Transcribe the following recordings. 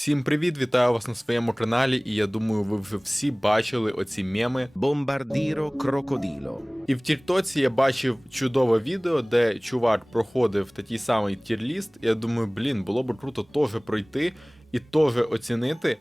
Всім привіт, вітаю вас на своєму каналі, і я думаю, ви вже всі бачили оці меми. Bombardiro crocodilo. І в Тіктоці я бачив чудове відео, де чувак проходив такий самий тірліст. Я думаю, блін, було б круто теж пройти і теж оцінити,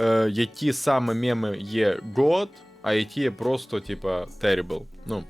е, які саме меми є God, а які є просто, типа, terrible. Ну,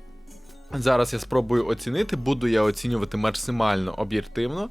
зараз я спробую оцінити, буду я оцінювати максимально об'єктивно.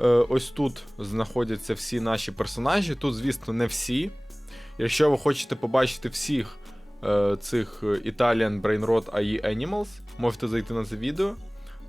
Е, ось тут знаходяться всі наші персонажі. Тут, звісно, не всі. Якщо ви хочете побачити всіх е, цих Italian Brain Rot AI Animals, можете зайти на це відео.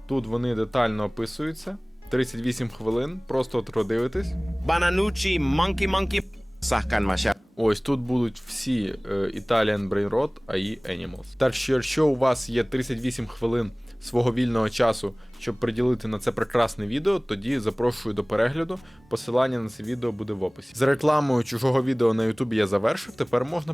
Тут вони детально описуються. 38 хвилин, просто от продивитесь. Bananucci, monkey monkey. Sahkan masha. Ось тут будуть всі е, Italian Brain Rot AI Animals. Так що, якщо у вас є 38 хвилин свого вільного часу, щоб приділити на це прекрасне відео, тоді запрошую до перегляду. Посилання на це відео буде в описі. За рекламою чужого відео на Ютубі я завершив. Тепер можна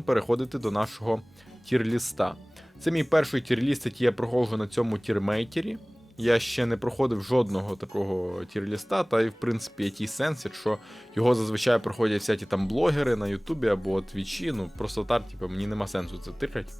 переходити до нашого тірліста. Це мій перший тірліст, який я проходжу на цьому тірмейтері. Я ще не проходив жодного такого тірліста, та й в принципі який сенс, якщо його зазвичай проходять всякі там блогери на Ютубі або Твічі, ну просто так, типу, мені нема сенсу це тикати.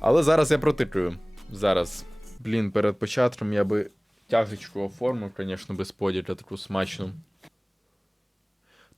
Але зараз я протикаю. Зараз. Блін, перед початком я би тяжечку оформив, звісно, без поділя таку смачну.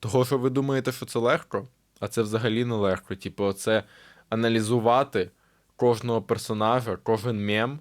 Того, що ви думаєте, що це легко, а це взагалі не легко. Типу, це аналізувати кожного персонажа, кожен мем,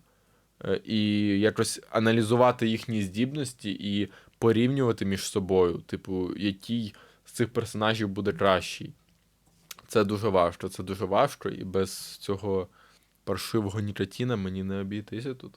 е, і якось аналізувати їхні здібності і порівнювати між собою, типу, який з цих персонажів буде кращий. Це дуже важко, це дуже важко, і без цього паршивого нікотіна мені не обійтися тут.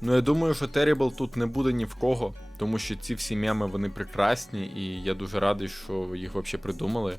Ну, я думаю, що Terrible тут не буде ні в кого, тому що ці всі меми вони прекрасні, і я дуже радий, що їх взагалі придумали,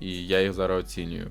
і я їх зараз оцінюю.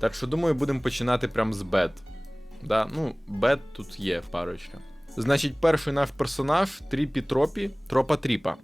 Так що, думаю, будемо починати прямо з бет. Да? Ну, бет тут є парочка. Значить, перший наш персонаж Тріпі Тропі, Тропа Тріпа.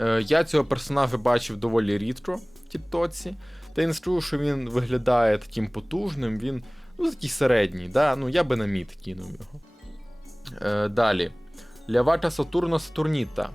Е, я цього персонажа бачив доволі рідко в Тіктоці. Та я не скажу, що він виглядає таким потужним, він ну, такий середній, да? ну я би на мід кинув його. Е, далі. Лявата Сатурна Сатурніта.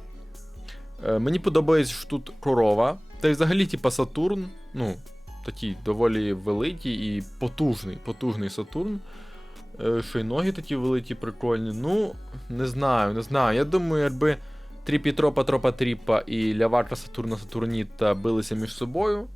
Е, мені подобається, що тут корова. Та й взагалі, типа, Сатурн, ну, такий доволі великий і потужний, потужний Сатурн. Е, що й ноги такі великі, прикольні. Ну, не знаю, не знаю. Я думаю, якби Тріпі Тропа Тропа Тріпа і Лявата Сатурна Сатурніта билися між собою.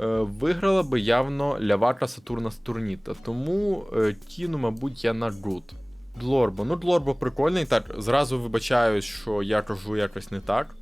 Е, Виграла би явно Лявата Сатурна Сатурніта. Тому е, кину, мабуть, я на Good. Длорбо. Ну, Длорбо прикольний. Так, зразу вибачаюсь, що я кажу якось не так.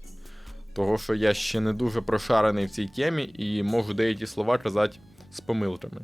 Того, що я ще не дуже прошарений в цій темі і можу деякі слова казати з помилками.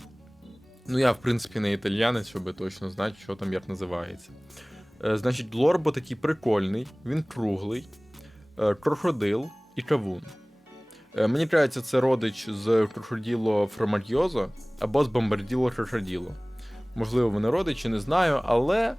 Ну, я, в принципі, не італіянець, щоб точно знати, що там як називається. Е, значить, Длорбо такий прикольний, він круглий, е, крокодил і кавун. Е, мені кажеться, це родич з крокоділо Фромадьозо або з бомбарділо крокоділо. Можливо, вони родичі, не знаю, але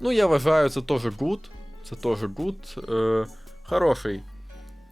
ну, я вважаю, це теж гуд. Це теж гуд. Е, хороший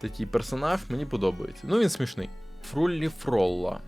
такий персонаж, мені подобається. Ну, він смішний. Фруллі Фролла.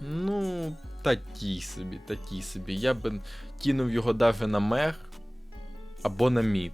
Ну, такий собі, такий собі. Я би кинув його даже на мех або на мід.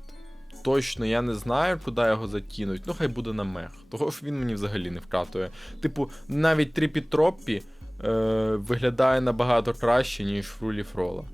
Точно я не знаю, куди його закинуть. Ну, хай буде на мех. Того ж він мені взагалі не вкатує. Типу, навіть Тріпі Троппі е, виглядає набагато краще, ніж Фрулі Фрола.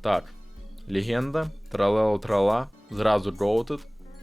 Так, легенда, тралео трала, зразу Goated.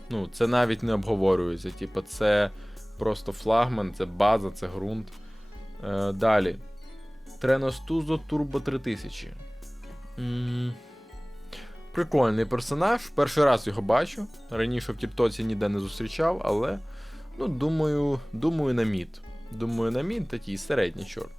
Ну, це навіть не обговорюється. Типу, це просто флагман, це база, це ґрунт. Е, далі. Треностузо Turbo 3000. м Прикольний персонаж. Перший раз його бачу. Раніше в Тіктоці ніде не зустрічав, але ну, думаю, думаю, на мід. Думаю, на мід такий середній чорт.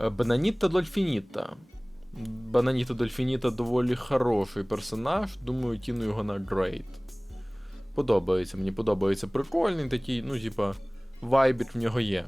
Е, Бананіта Дольфініта. Бананіта Дольфініта доволі хороший персонаж. Думаю, кину його на грейд. Подобається, мені подобається прикольний такий, ну, типа, вайбік в нього є.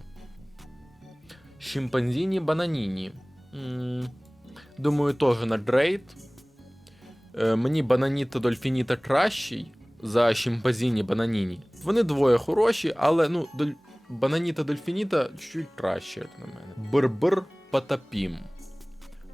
Шимпанзіні Бананіні. Думаю, теж на грейд. Е, мені Бананіта Дольфініта кращий за Шимпазіні Бананіні. Вони двоє хороші, але ну, доль... Бананіта Дольфініта чуть краще, як на мене. Бербер Патапім.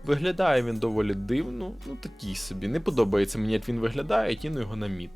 Виглядає він доволі дивно, ну такий собі. Не подобається мені, як він виглядає, кину його на мід.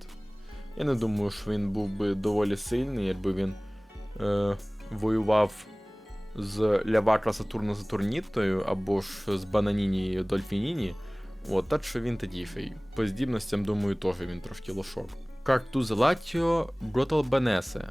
Я не думаю, що він був би доволі сильний, якби він е, воював з Лявакра Сатурна Сатурнітою або ж з Бананіні Дольфініні. От, так що він тадіший. По здібностям, думаю, теж він трошки лошок. Кактус Латіо Гроталбенесе.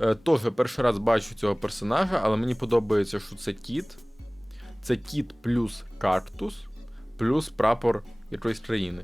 Е, Теж перший раз бачу цього персонажа, але мені подобається, що це кіт. Це кіт плюс кактус, плюс прапор якоїсь країни.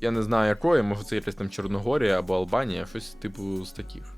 Я не знаю якої, може це якась там Чорногорія або Албанія, щось типу з таких.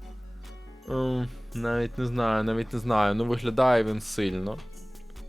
Ем, навіть не знаю, навіть не знаю. Ну виглядає він сильно.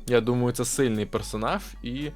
Я думаю, це сильний персонаж і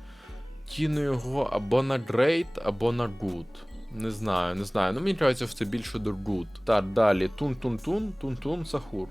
кину його або на Great, або на Good. Не знаю, не знаю. Ну мені кажеться, що це більше до Good. Так, далі. Тун-тун-тун, тун-тун, Сахур.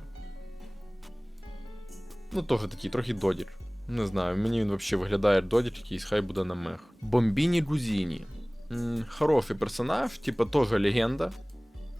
Ну, теж такий, трохи додір. Не знаю, мені він взагалі виглядає додір якийсь, хай буде на мех. Бомбіні Гузіні. Хороший персонаж, типа теж легенда.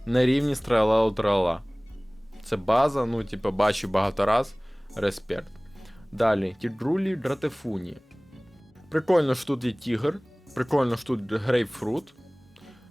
На рівні з Тралала Трала. Це база, ну, типа, бачу багато раз. Респект. Далі, Тігрулі Дратефуні. Прикольно, що тут є тігр. Прикольно, що тут грейпфрут.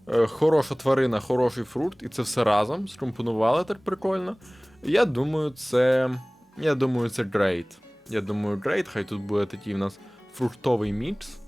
Е, хороша тварина, хороший фрукт, і це все разом. Скомпонували так прикольно. Я думаю, це. Я думаю, це Great. Я думаю, Great, хай тут буде такий в нас фруктовий мікс.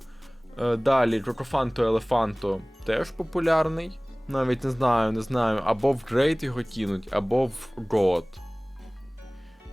Е, Далі Джокофанто Елефанто теж популярний. Навіть не знаю, не знаю. Або в Great його кинуть, або в God.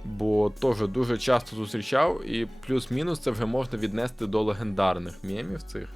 Бо теж дуже часто зустрічав, і плюс-мінус це вже можна віднести до легендарних мемів цих.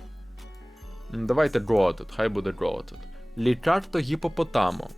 Давайте Goated, хай буде Goated. Лікарто Гіпопотамо.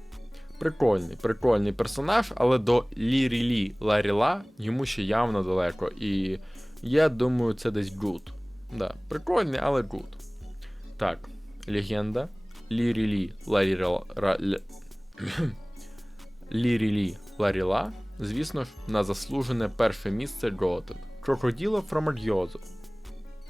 Прикольний, прикольний персонаж, але до Лірілі Ларіла йому ще явно далеко. І я думаю, це десь good. Да, прикольний, але good. Так, легенда. Лірілі Ларіла. Лірілі Ларіла. Звісно ж, на заслужене перше місце Goated. Крокоділо Фромаджозо.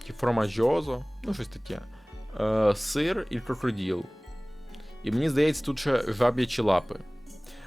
Чи Фромаджозо, ну щось таке. Е, сир і крокоділ. І мені здається, тут ще жаб'ячі лапи.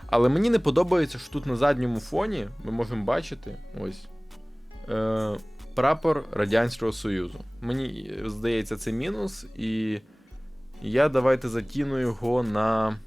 Але мені не подобається, що тут на задньому фоні ми можемо бачити ось е, прапор Радянського Союзу. Мені здається, це мінус, і я давайте закину його на,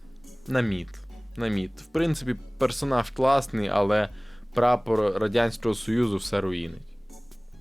на мід. На мід. В принципі, персонаж класний, але прапор Радянського Союзу все руїнить.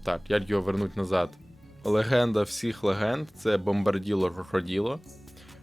Так, як його вернуть назад? Легенда всіх легенд це бомбарділо крокоділо.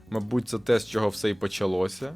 Мабуть, це те, з чого все і почалося.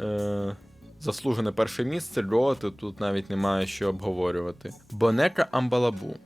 Е, заслужене перше місце, Гоати, тут навіть немає що обговорювати. Бонека Амбалабу.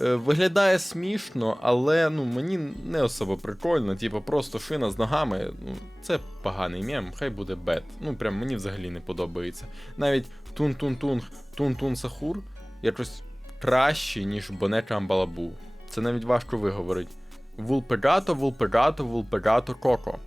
Е, виглядає смішно, але ну, мені не особо прикольно. Типу, просто шина з ногами. Ну, це поганий мем, хай буде бет. Ну, прям мені взагалі не подобається. Навіть Тун-Тун-Тунг, Тун-Тун Сахур якось краще, ніж Бонека Амбалабу. Це навіть важко виговорити. Вулпегато, вулпегато, вулпегато, коко.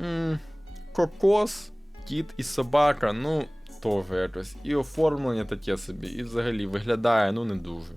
М, Кокос, кіт і собака, ну, теж якось. І оформлення таке собі, і взагалі виглядає, ну, не дуже.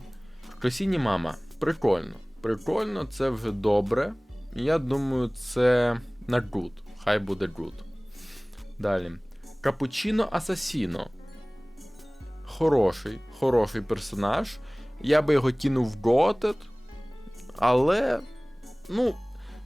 Кросіні мама. Прикольно. Прикольно, це вже добре. Я думаю, це на good. Хай буде good. Далі. Капучино Асасіно. Хороший, хороший персонаж. Я би його кинув в Goated, але. Ну,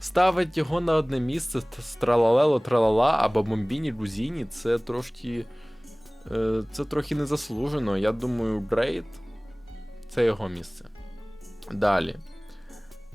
ставить його на одне місце з Тралалело Тралала або Бомбіні Гузіні, це трошки. е, Це трохи незаслужено. Я думаю, Great це його місце. Далі.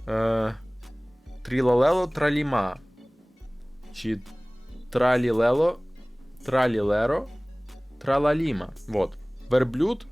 Е, Трілалело Траліма. Чи Тралілело Тралілеро Тралаліма. Вот. Верблюд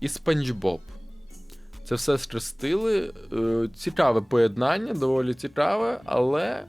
і Спанч Боб. Це все схрестили. Е, цікаве поєднання, доволі цікаве, але.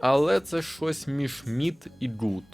Але це щось між мід і гуд.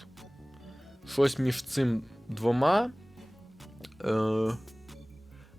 Щось між цим двома. Е,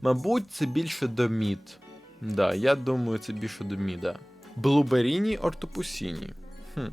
мабуть, це більше до мід. Да, я думаю, це більше до міда. Блуберіні Ортопусіні. Хм.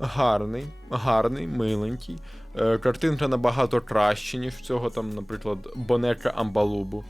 Гарний, гарний, миленький. Е, картинка набагато краще, ніж цього там, наприклад, Бонека Амбалубу.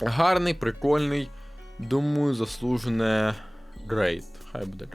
Гарний, прикольний. Думаю, заслужене Great. Хай буде.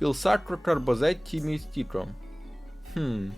Il Sacro Carbozetti Mystico. Хм.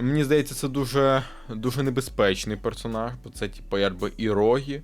Мені здається, це дуже, дуже небезпечний персонаж, бо це, типу, якби і роги,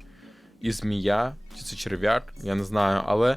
і змія, чи це черв'як, я не знаю, але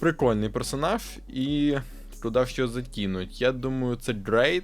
прикольний персонаж, і туди що закинуть. Я думаю, це Great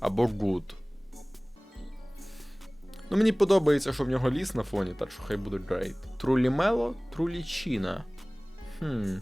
або Good. Ну, мені подобається, що в нього ліс на фоні, так що хай буде Great. Трулімело, Трулічіна. Хм.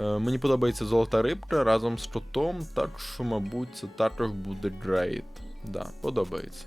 Е, мені подобається золота рибка разом з тотом, так що, мабуть, це також буде Great. Да, подобається.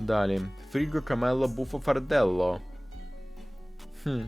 Далі. Фріго Камело Буфо Фарделло. Хм.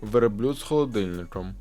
Верблюд з холодильником.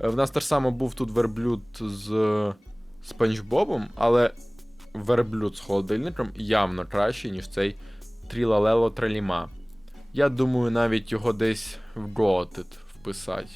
Е, В нас теж саме був тут верблюд з Спанч Бобом, але верблюд з холодильником явно кращий, ніж цей Трілалело Траліма. Я думаю, навіть його десь в Goated вписати.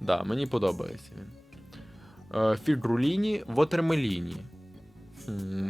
Да, мені подобається він. Е, Фігруліні Вотермеліні.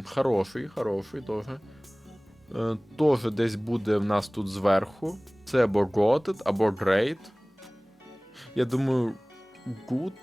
Хороший, хороший теж. Е, Теж десь буде в нас тут зверху. Це або Goated, або Great. Я думаю, Good.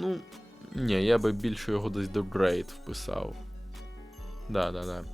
Ну. Ні, я би більше його десь до Great вписав. Да, да, да.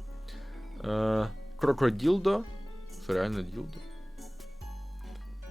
Е, Крокоділдо. Це реально ділдо.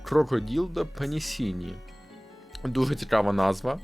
Крокоділдо Панісіні. Дуже цікава назва.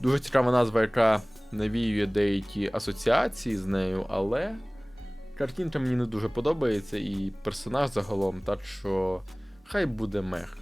Дуже цікава назва, яка навіює деякі асоціації з нею, але картинка мені не дуже подобається, і персонаж загалом, так що хай буде мех.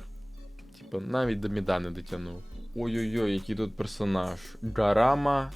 Типа, навіть до Міда не дотягнув. Ой-ой-ой, який тут персонаж. Гарама.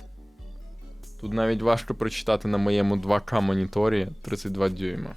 Тут навіть важко прочитати на моєму 2К моніторі 32 дюйма.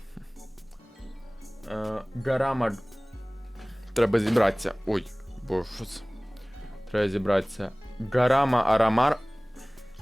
Е, Гарама. Треба зібратися. Ой, боже, що це? Треба зібратися. Гарама Арамар.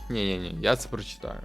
Ні-ні-ні, я це прочитаю.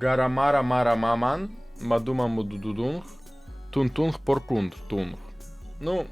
Гарамара Марамаман. Мадума Мудудудунг. Тунтунг Поркунд Тунг. Ну,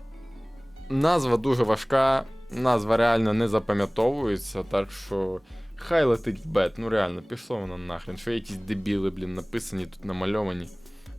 назва дуже важка, назва реально не запам'ятовується, так що хай летить в бет. Ну реально, пішло воно нахрен. Що якісь дебіли, блін, написані тут намальовані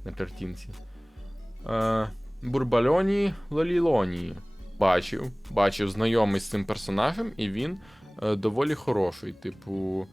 на картинці. Е, Бурбальоні Лалілоні. Бачив, бачив знайомий з цим персонажем, і він доволі хороший. Типу,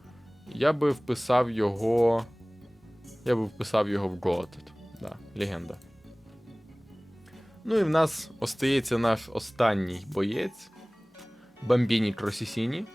я би вписав його. Я би вписав його в Goated. Да, легенда. Ну і в нас остається наш останній боєць. Бамбіні Кросісіні.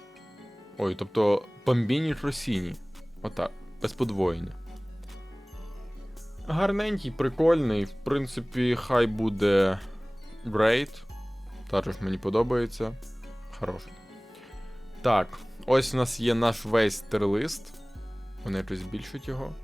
Ой, тобто Бамбіні Кросіні. Отак, без подвоєння. Гарненький, прикольний. В принципі, хай буде Great. Також мені подобається. Хороший. Так, ось у нас є наш весь тирлист. Вони якось збільшують його.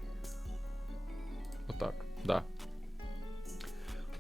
Отак, да.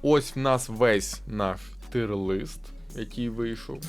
Ось в нас весь наш тирлист, який вийшов.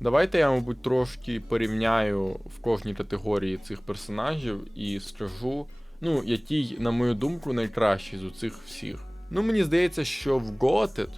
Давайте я, мабуть, трошки порівняю в кожній категорії цих персонажів і скажу, ну, який, на мою думку, найкращий з оцих всіх. Ну, мені здається, що в Goated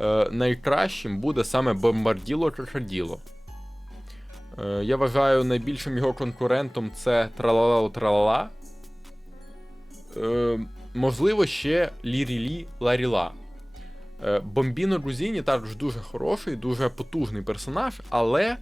е, найкращим буде саме Бомбарділо Крокоділо. Е, я вважаю, найбільшим його конкурентом це Тралала Тралала. Е, можливо, ще Лірілі Ларіла. Е, Бомбіно Грузіні також дуже хороший, дуже потужний персонаж, але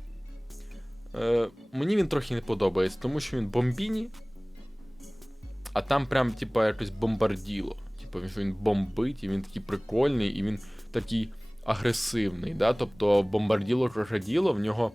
е, мені він трохи не подобається, тому що він бомбіні, а там прям, типа, якось бомбарділо. Типа, він бомбить, і він такий прикольний, і він такий агресивний. Да? Тобто бомбарділо крокоділо в нього,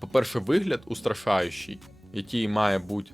по-перше, вигляд устрашаючий, який має бути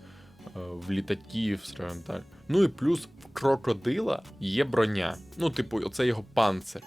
е, в літаків, скажімо так. Ну і плюс в крокодила є броня. Ну, типу, оце його панцир.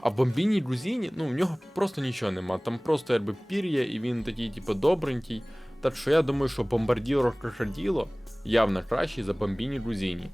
А в бомбіні Грузіні, ну, в нього просто нічого нема. Там просто якби пір'я, і він такий, типу, добренький. Так що я думаю, що бомбардіро крокоділо явно кращий за бомбіні Грузіні.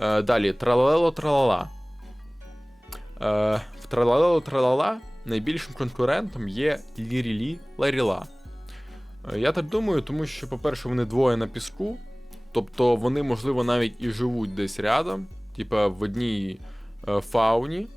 Е, далі, тралалело тралала. Е, в тралалело тралала найбільшим конкурентом є Лірілі Ларіла. Е, я так думаю, тому що, по-перше, вони двоє на піску. Тобто вони, можливо, навіть і живуть десь рядом, типа в одній е, фауні.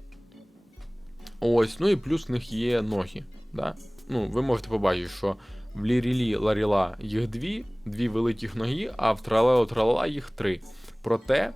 Ось, ну і плюс в них є ноги. Да? Ну, ви можете побачити, що в Лірілі Ларіла їх дві, дві великих ноги, а в Тралео Тралала їх три. Проте,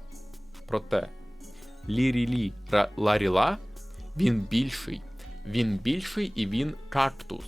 проте, Лірілі Ларіла він більший. Він більший і він кактус.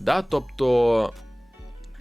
Да? Тобто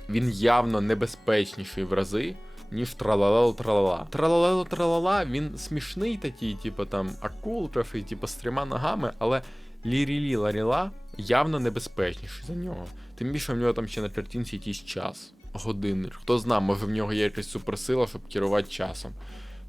він явно небезпечніший в рази, ніж тралалело тралала. Тралалело тралала, він смішний такий, типу там акулка, і, типу, з трьома ногами, але Лірілі Ларіла явно небезпечніший за нього. Тим більше в нього там ще на картинці якийсь час. Годинник. Хто знає, може в нього є якась суперсила, щоб керувати часом.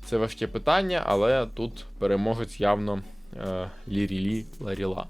Це важке питання, але тут переможець явно е, Лірілі Ларіла.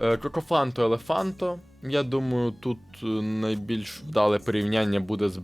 Е, Кокофланто Елефанто. Я думаю, тут е, найбільш вдале порівняння буде з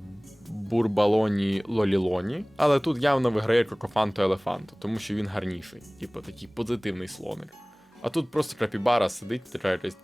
Бурбалоні Лолілоні. Але тут явно виграє Кокофанто Елефанто, тому що він гарніший, типу такий позитивний слоник. А тут просто крапібара сидить,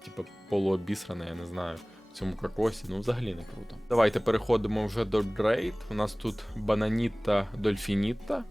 типу, полуобісрана, я не знаю, цьому кокосі. Ну, взагалі не круто. Давайте переходимо вже до Дрейд. У нас тут Бананіта Дольфініта.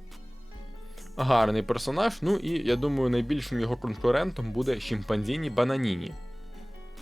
Гарний персонаж. Ну і я думаю, найбільшим його конкурентом буде Шімпанзіні Бананіні.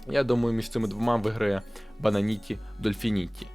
Я думаю, між цими двома виграє Бананіті Дольфініті.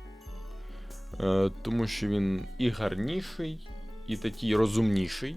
Е, тому що він і гарніший, і такий розумніший.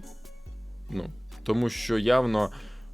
Ну, тому що явно,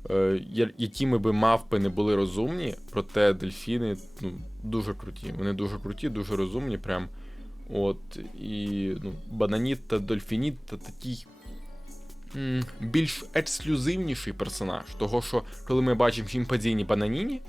е, якими би мавпи не були розумні, проте дельфіни ну, дуже круті. Вони дуже круті, дуже розумні. Прям. От, і ну, Бананіт та Дольфініт та такий м, більш ексклюзивніший персонаж. Того, що коли ми бачимо Шімпанзіні Бананіні,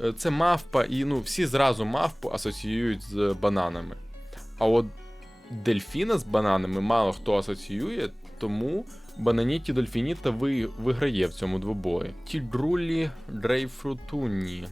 е, це мавпа, і ну, всі зразу мавпу асоціюють з бананами. А от дельфіна з бананами мало хто асоціює, тому Бананіті Дольфініта ви, виграє в цьому двобої. Тігрулі Дрейфрутуні.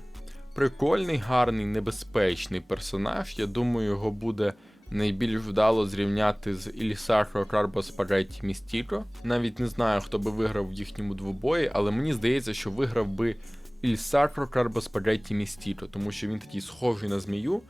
Прикольний, гарний, небезпечний персонаж. Я думаю, його буде найбільш вдало зрівняти з Ілісако Карбо Спагетті Містіко. Навіть не знаю, хто би виграв в їхньому двобої, але мені здається, що виграв би Ільсакро Карбо Спагетті Містіко, тому що він такий схожий на змію,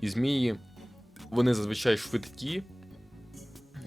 і змії вони зазвичай швидкі.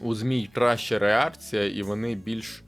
У змій краща реакція, і вони більш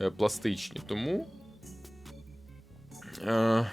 е, пластичні. Тому. Е,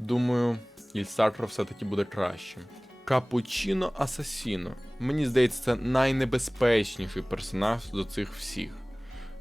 думаю, Ільсакро все-таки буде кращим. Капучино Асасіно. Мені здається, це найнебезпечніший персонаж з цих всіх.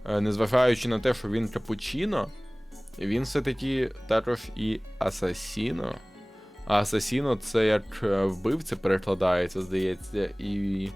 Е, незважаючи на те, що він капучино, він все-таки також і Асасіно. А Асасіно це як е, вбивця перекладається, здається, і.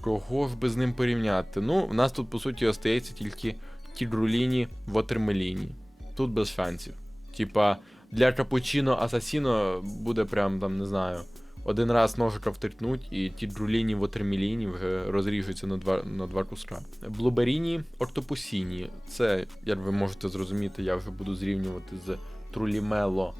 Кого ж би з ним порівняти? Ну, в нас тут, по суті, остається тільки Тігруліні Вотермеліні. Тут без шансів. Типа, для Капучино Асасіно буде прям там, не знаю, один раз ножика втикнуть, і Тігруліні Вотермеліні вже розріжуться на два, на два куска. Блуберіні Ортопусіні. Це, як ви можете зрозуміти, я вже буду зрівнювати з Трулімело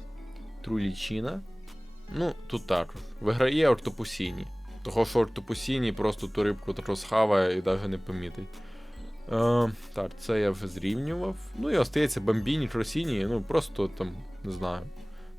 Трулічіна. Ну, тут також. Виграє Ортопусіні. Того, що Ортопусіні просто ту рибку так розхаває і навіть не помітить. Е, так, це я вже зрівнював. Ну і остається Бамбіні, Кросіні, ну просто там, не знаю.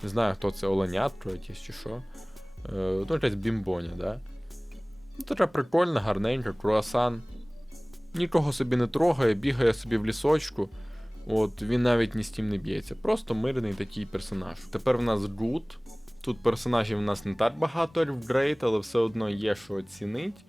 Не знаю, хто це Оленятко якесь чи що. Е, ну, якась бімбоня, да? Ну, така прикольна, гарненька, круасан. Нікого собі не трогає, бігає собі в лісочку. От він навіть ні з тим не б'ється. Просто мирний такий персонаж. Тепер в нас Гуд. Тут персонажів у нас не так багато, в Грейт, але все одно є що оцінить.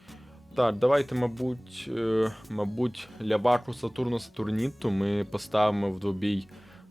Так, давайте, мабуть, е, мабуть, Ляваку Сатурну Сатурніту ми поставимо в двобій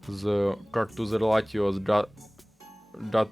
з Какту Зерлатіо з Джа...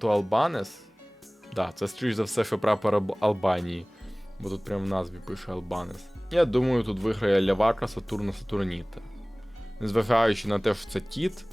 Албанес. Да, це скоріш за все, що прапор Албанії. Бо тут прямо в назві пише Албанес. Я думаю, тут виграє Лявака Сатурна Сатурніта. Незважаючи на те, що це кіт,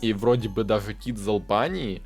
і вроді би даже кіт з Албанії,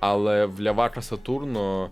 але в Лявака Сатурно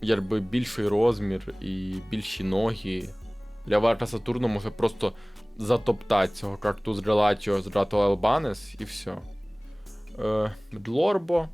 якби більший розмір і більші ноги. Лявака Сатурно може просто затоптати цього кактус Релатіо з Рато Албанес і все. Длорбо.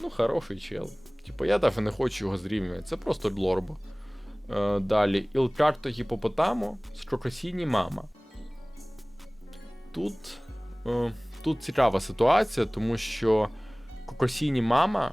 Ну, хороший чел. Типу, я навіть не хочу його зрівнювати. Це просто Длорбо. Е, далі. Ілкарто Гіпопотамо з Крокосіні Мама. Тут, е, тут цікава ситуація, тому що Кокосіні Мама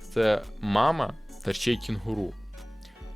це мама та ще й кінгуру.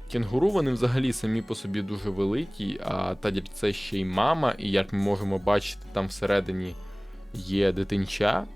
Кінгуру вони взагалі самі по собі дуже великі, а як це ще й мама, і як ми можемо бачити, там всередині є дитинча.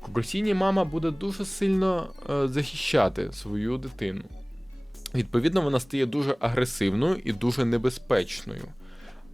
Кокосіні мама буде дуже сильно е, захищати свою дитину. Відповідно, вона стає дуже агресивною і дуже небезпечною.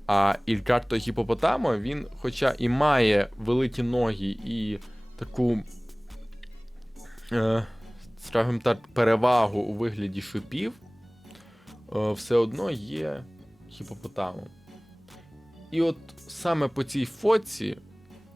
А Ількарто Гіпопотамо, він, хоча і має великі ноги і таку, е, скажімо так, перевагу у вигляді шипів, все одно є гіпопотамом. І от саме по цій фоці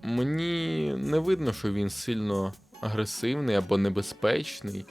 мені не видно, що він сильно агресивний або небезпечний.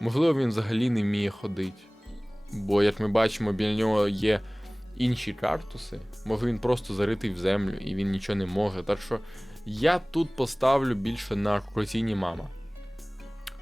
Можливо, він взагалі не вміє ходити. Бо, як ми бачимо, біля нього є інші картуси. Може він просто заритий в землю і він нічого не може. Так що я тут поставлю більше на Кокосіні мама.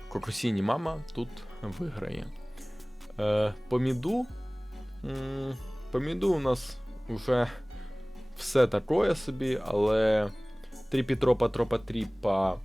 Кокосіні мама тут виграє. Е, по міду. м, По міду у нас вже все такое собі, але Тріпі тропа тріпа.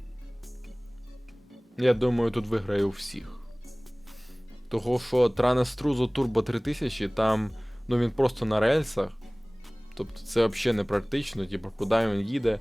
Я думаю, тут виграє у всіх. Того, що Транеструзо Turbo 3000, там, ну він просто на рельсах. Тобто це взагалі не практично, типу, куди він їде,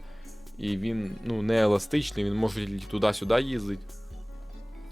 і він ну, не еластичний, він може туди-сюди їздити.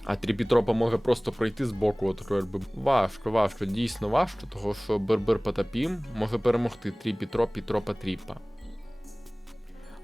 А Тріпітропа може просто пройти з боку, от якби важко, важко, дійсно важко, того що Бербер Потапім може перемогти Тріпітропі Тропа Тріпа.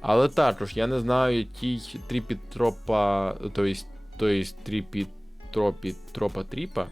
Але також я не знаю, який Тріпітропа, то есть, то есть Тріпітропі Тропа Тріпа,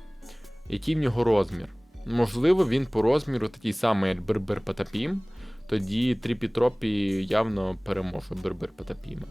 який в нього розмір. Можливо, він по розміру такий самий, як Бербер Потапім, тоді Тріпітропі явно переможе Бербер Потапіма.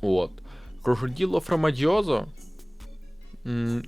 От. Крокоділо Фрамадіозо м,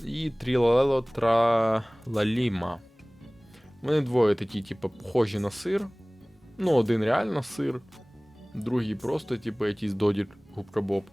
і Трілалело Тралаліма. Вони двоє такі, типу, похожі на сир. Ну, один реально сир, другий просто, типу, якийсь додік губка Боб.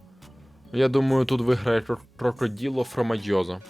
Я думаю, тут виграє Крокоділо Фрамадіозо.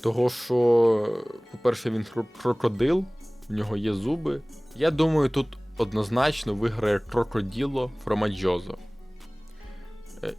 Того, що, по-перше, він крокодил, в нього є зуби. Я думаю, тут однозначно виграє Крокоділо Фромаджозо.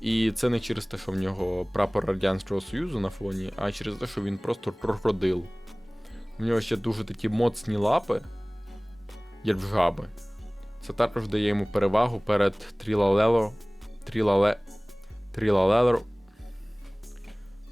І це не через те, що в нього прапор Радянського Союзу на фоні, а через те, що він просто крокодил. В нього ще дуже такі моцні лапи, як в жаби. Це також дає йому перевагу перед Трілалело. Трілале. Трілалело.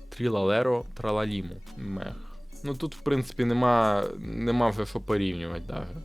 Трілалеро Тралаліму. Мех. Ну тут, в принципі, нема, нема вже що порівнювати даже.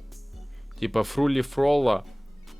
Типа Фрулі Фрола,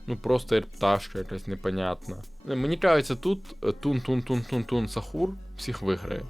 ну просто пташка якась непонятна. Е, Мені кажеться, тут тун-тун-тун-тун-тун Сахур всіх виграє.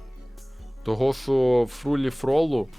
Того, що Фрулі Фролу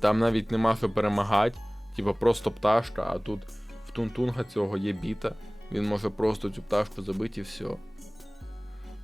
там навіть нема що перемагати. Типа просто пташка, а тут в Тунтунга цього є біта. Він може просто цю пташку забити і все.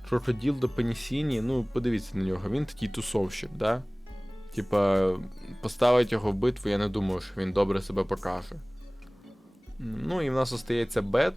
Крокодил до Пенісіні, ну подивіться на нього, він такий тусовщик, да? Типа, поставить його в битву, я не думаю, що він добре себе покаже. Ну і в нас остається Бет,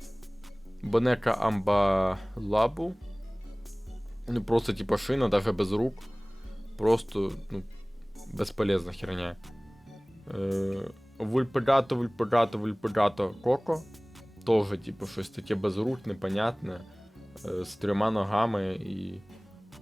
Бонека Амба Лабу. Ну просто типа шина, даже без рук. Просто, ну, безполезна херня. Е, Вульпегато, Вульпегато, Вульпегато Коко. Тоже, типу, щось таке без рук, непонятне. е, З трьома ногами і.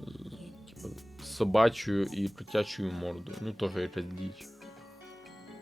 з, Типу, з собачою і притячою мордою. Ну, теж якась діч.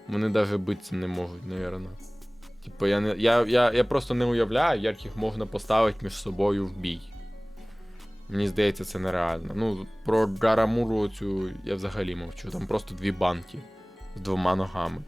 Вони навіть битися не можуть, напевно. Типу, я, не, я, я, я просто не уявляю, як їх можна поставити між собою в бій. Мені здається, це нереально. Ну, про Гарамуру цю я взагалі мовчу. Там просто дві банки з двома ногами.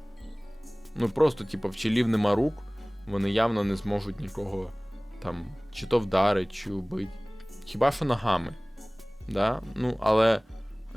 Ну просто, типу, в челів нема рук, вони явно не зможуть нікого там чи то вдарити, чи вбити. Хіба що ногами. Да? Ну, але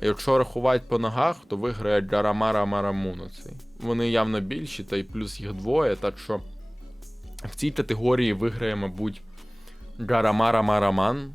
якщо рахувати по ногах, то виграє Гарамара Марамуно цей. Вони явно більші, та й плюс їх двоє, так що в цій категорії виграє, мабуть, Гарамара Мараман,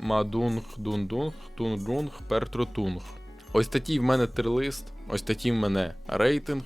Мадунг Дундунг, Тунгунг, Пертротунг. Ось такий в мене тирлист, ось такий в мене рейтинг.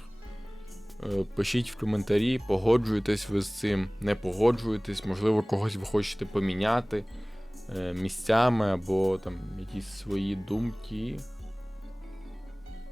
Е, Пишіть в коментарі, погоджуєтесь ви з цим, не погоджуєтесь, можливо, когось ви хочете поміняти місцями або там якісь свої думки.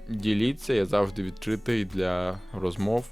Діліться, я завжди відкритий для розмов.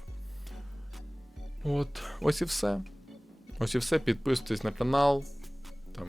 От, ось і все. Ось і все. Підписуйтесь на канал. Там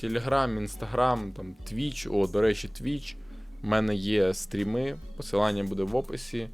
Телеграм, Інстаграм, там Twitch. О, до речі, Twitch. У мене є стріми, посилання буде в описі.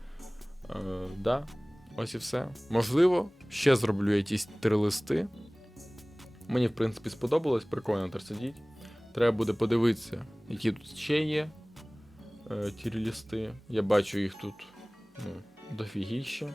Е, да, ось і все. Можливо, ще зроблю якісь три листи. Мені, в принципі, сподобалось, прикольно так сидіть. Треба буде подивитися, які тут ще є е, тір-лісти. Я бачу їх тут ну, дофігіще.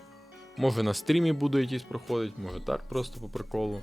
Може на стрімі буду якісь проходити, може так просто по приколу.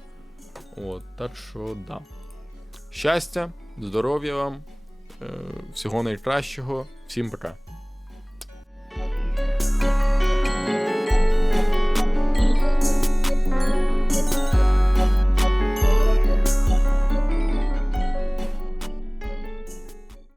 От, так що да. Щастя, здоров'я вам, е, всього найкращого, всім пока.